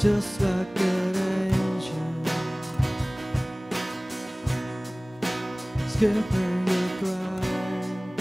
just like an angel. Skipping your ground,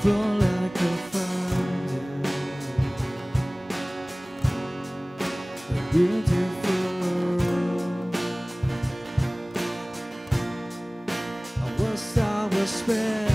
flow like a fountain. A beautiful world. I was I was special.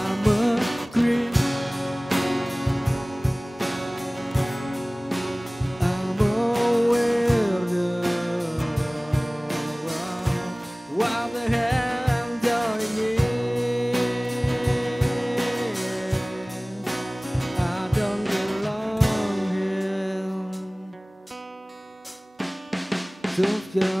Hurt Or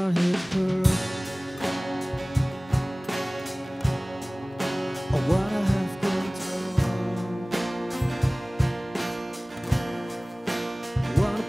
oh, what I have control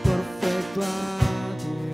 perfect body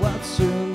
What's your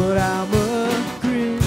but I'm a creep.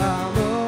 I'm a.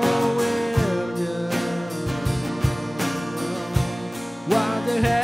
What the hell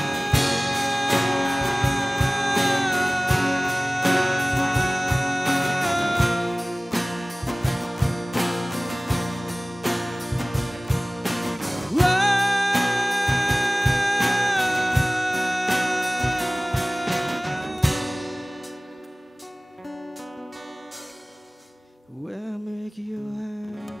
you